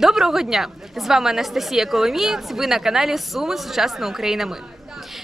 Доброго дня! З вами Анастасія Коломієць. Ви на каналі Суми Сучасна Україна. Ми.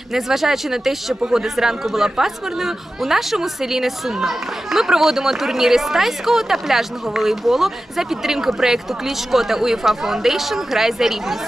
Незважаючи на те, що погода зранку була пасмурною, у нашому селі не сумно. Ми проводимо турніри з тайського та пляжного волейболу за підтримки проєкту Клічко та УЄФА Фаундейшн Грай за рівність.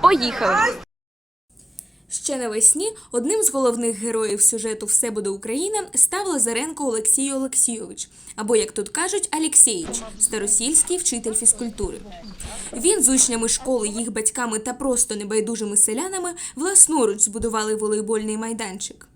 Поїхали! Ще навесні одним з головних героїв сюжету Все буде Україна став Лазаренко Олексій Олексійович, або як тут кажуть, Алєксєїч, старосільський вчитель фізкультури. Він з учнями школи, їх батьками та просто небайдужими селянами власноруч збудували волейбольний майданчик.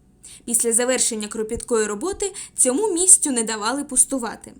Після завершення кропіткої роботи цьому місцю не давали пустувати.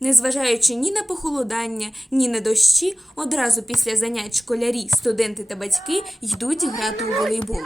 Незважаючи ні на похолодання, ні на дощі, одразу після занять школярі, студенти та батьки йдуть грати у волейбол.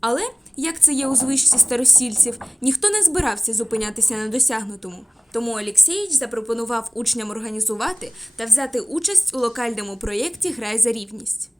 Але, як це є у звичці старосільців, ніхто не збирався зупинятися на досягнутому. Тому Олексійович запропонував учням організувати та взяти участь у локальному проєкті Грай за рівність.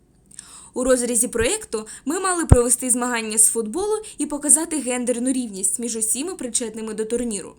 У розрізі проєкту ми мали провести змагання з футболу і показати гендерну рівність між усіма причетними до турніру.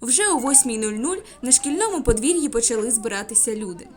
Вже о 8.00 на шкільному подвір'ї почали збиратися люди.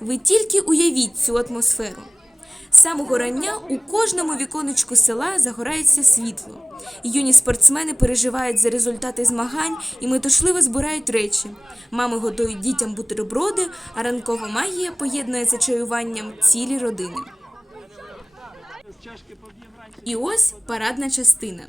Ви тільки уявіть цю атмосферу. З самого рання у кожному віконечку села загорається світло. Юні спортсмени переживають за результати змагань і метушливо збирають речі. Мами готують дітям бутерброди, а ранкова магія поєднує за чаюванням цілі родини. І ось парадна частина.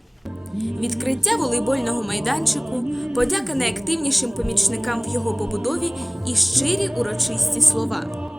Відкриття волейбольного майданчику, подяка найактивнішим помічникам в його побудові і щирі урочисті слова.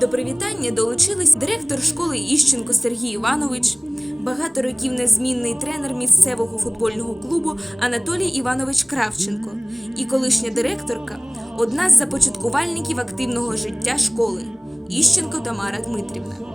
До привітання долучились директор школи Іщенко Сергій Іванович, багато років незмінний тренер місцевого футбольного клубу Анатолій Іванович Кравченко і колишня директорка, одна з започаткувальників активного життя школи Іщенко Тамара Дмитрівна.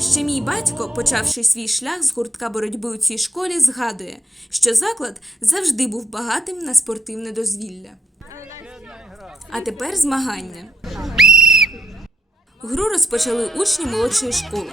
Ще мій батько, почавши свій шлях з гуртка боротьби у цій школі, згадує, що заклад завжди був багатим на спортивне дозвілля. А тепер змагання. Гру розпочали учні молодшої школи.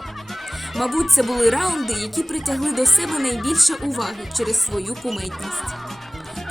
Мабуть, це були раунди, які притягли до себе найбільше уваги через свою кумедність.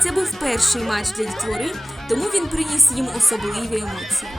Це був перший матч для дітвори, тому він приніс їм особливі емоції.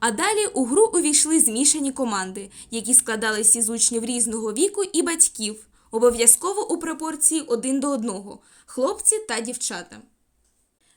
А далі у гру увійшли змішані команди, які складались із учнів різного віку і батьків, обов'язково у пропорції один до одного хлопці та дівчата.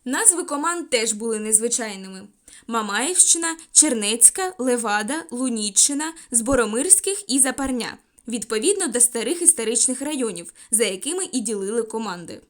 Назви команд теж були незвичайними: Мамаївщина, Чернецька, Левада, Луніччина, Зборомирських і Запарня, відповідно до старих історичних районів, за якими і ділили команди.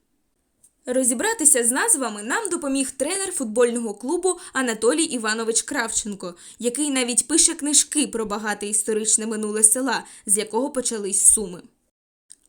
Розібратися з назвами нам допоміг тренер футбольного клубу Анатолій Іванович Кравченко, який навіть пише книжки про багате історичне минуле села, з якого почались суми.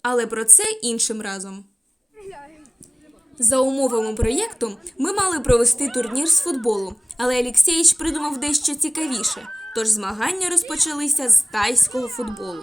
Але про це іншим разом. За умовами проєкту ми мали провести турнір з футболу, але Алєксєєч придумав дещо цікавіше, тож змагання розпочалися з тайського футболу.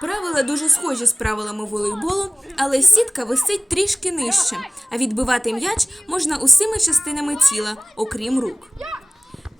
Правила дуже схожі з правилами волейболу, але сітка висить трішки нижче, а відбивати м'яч можна усіма частинами тіла, окрім рук.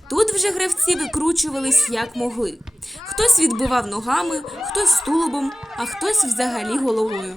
Тут вже гравці викручувались як могли. Хтось відбивав ногами, хтось тулубом, а хтось взагалі головою.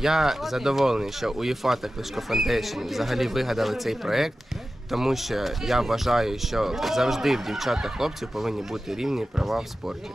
Я задоволений, що УЄФА та Кличко Фондейшн взагалі вигадали цей проект, тому що я вважаю, що завжди в дівчат та хлопців повинні бути рівні права в спорті.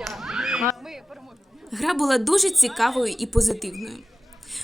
Гра була дуже цікавою і позитивною.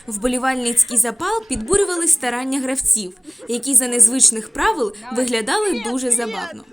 Вболівальницький запал підбурювали старання гравців, які за незвичних правил виглядали дуже забавно.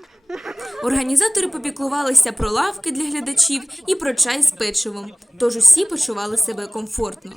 Організатори попіклувалися про лавки для глядачів і про чай з печивом, тож усі почували себе комфортно.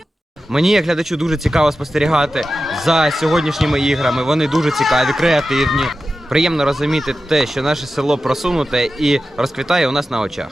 Мені, як глядачу, дуже цікаво спостерігати за сьогоднішніми іграми. Вони дуже цікаві, креативні. Приємно розуміти те, що наше село просунуте і розквітає у нас на очах.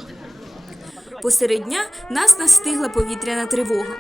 Посеред дня нас настигла повітряна тривога,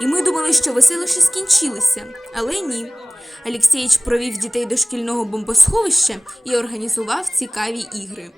і ми думали, що веселощі скінчилися, але ні. Алєксєєч провів дітей до шкільного бомбосховища і організував цікаві ігри.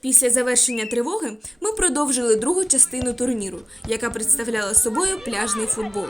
Після завершення тривоги ми продовжили другу частину турніру, яка представляла собою пляжний футбол.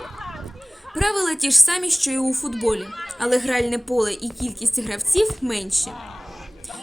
Правила ті ж самі, що і у футболі, але гральне поле і кількість гравців менші.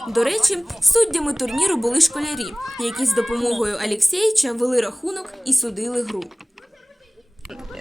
До речі, суддями турніру були школярі, які з допомогою Алєксєєвича вели рахунок і судили гру.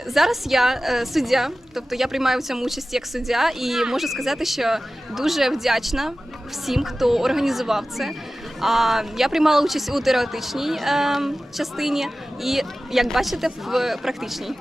Зараз я е, суддя, тобто я приймаю в цьому участь як суддя, і можу сказати, що дуже вдячна всім, хто організував це. А я приймала участь у теоретичній е, частині і, як бачите, в практичній.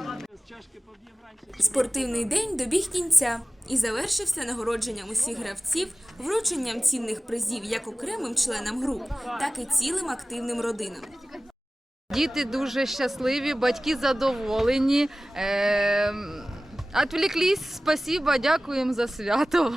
Спортивний день добіг кінця і завершився нагородженням усіх гравців, врученням цінних призів як окремим членам груп, так і цілим активним родинам. Діти дуже щасливі, батьки задоволені. Е, Отвлеклись, спасибо, дякуємо за свято.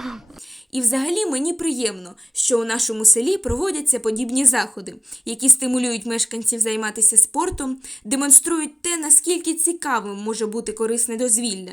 І взагалі мені приємно, що у нашому селі проводяться подібні заходи, які стимулюють мешканців займатися спортом, демонструють те, наскільки цікавим може бути корисне дозвілля,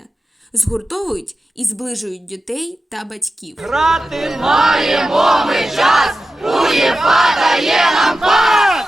згуртовують і зближують дітей та батьків. Грати маємо ми час, УЄФА дає нам пас!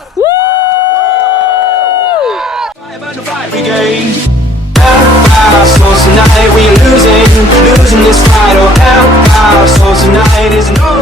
Game, every house, tonight we lose losing this fight or out. So tonight is no.